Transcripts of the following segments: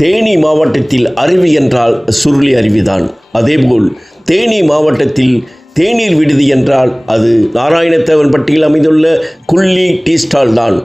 தேனி மாவட்டத்தில் அருவி என்றால் சுருளி அருவிதான். அதேபோல் தேனி மாவட்டத்தில் தேநீர் விடுதி என்றால் அது நாராயணத்தேவன்பட்டியில் அமைந்துள்ள குள்ளி டீ ஸ்டால் தான்.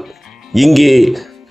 இங்கே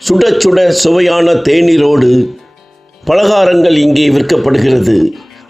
சுட சுட சுவையான தேநீரோடு பலகாரங்கள் இங்கே விற்கப்படுகிறது.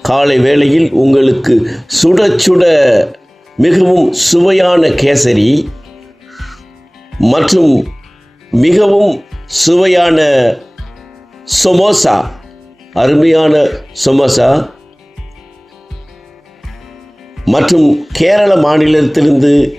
காலை வேளையில் உங்களுக்கு சுட சுட மிகவும் சுவையான கேசரி மற்றும் மிகவும் சுவையான சமோசா. அருமையான சமோசா. மற்றும் கேரள மாநிலத்திலிருந்து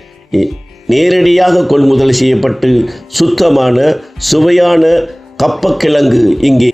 நேரடியாக கொள்முதல் செய்யப்பட்டு சுத்தமான சுவையான கப்பக்கிழங்கு இங்கே.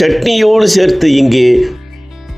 சட்னியோடு சேர்த்து இங்கே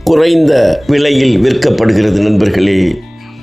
குறைந்த விலையில் விற்கப்படுகிறது நண்பர்களே.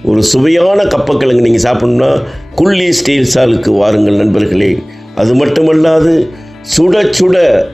ஒரு சுவையான கப்பக்கிழங்கு நீங்கள் சாப்பிட்ணுன்னா குள்ளி ஸ்டீல் சாலுக்கு வாருங்கள் நண்பர்களே. அது மட்டுமல்லாது சுட சுட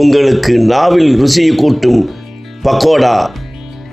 உங்களுக்கு நாவில் ருசியை கூட்டும் பக்கோடா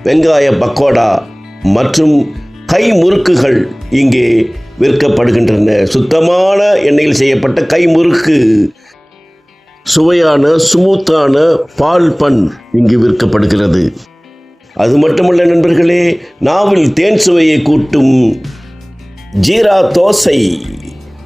வெங்காய பக்கோடா மற்றும் கை முறுக்குகள் இங்கே விற்கப்படுகின்றன. சுத்தமான எண்ணெயில் செய்யப்பட்ட கை முறுக்கு. சுவையான சுமூத்தான பால் பன் இங்கு விற்கப்படுகிறது. அது மட்டுமல்ல நண்பர்களே நாவில் தேன் சுவையை கூட்டும் ஜீரா தோசை.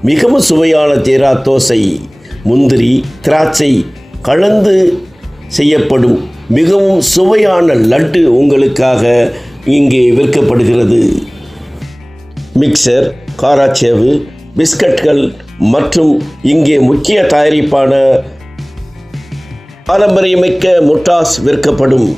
மிகவும் சுவையான ஜீரா தோசை. முந்திரி திராட்சை கலந்து செய்யப்படும். மிகவும் சுவையான லட்டு உங்களுக்காக இங்கே விற்கப்படுகிறது. மிக்சர் காராச்சேவு பிஸ்கட்கள் மற்றும் இங்கே முக்கிய தயாரிப்பான பாரம்பரியமிக்க முட்டாஸ் விற்கப்படும்.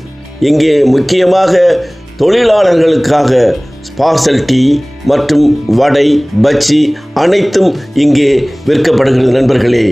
இங்கே முக்கியமாக தொழிலாளர்களுக்காக பார்சல் டீ மற்றும் வடை பஜ்ஜி அனைத்தும் இங்கே விற்கப்படுகிறது நண்பர்களே.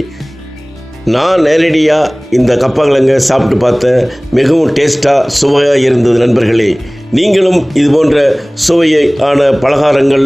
நான் நேரடியாக இந்த கப்பங்கிழங்க சாப்பிட்டு பார்த்தேன் மிகவும் டேஸ்ட்டாக சுவையாக இருந்தது நண்பர்களே. நீங்களும் இது போன்ற சுவையான பலகாரங்கள்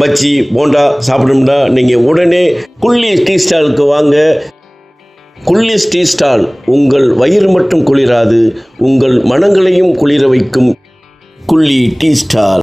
பஜ்ஜி போண்டா சாப்பிடணும்னா நீங்கள் உடனே குள்ளி டீ ஸ்டாலுக்கு வாங்க. குள்ளி டீ ஸ்டால் உங்கள் வயிறு மட்டும் குளிராது உங்கள் மனங்களையும் குளிர வைக்கும் குள்ளி டீ ஸ்டால்.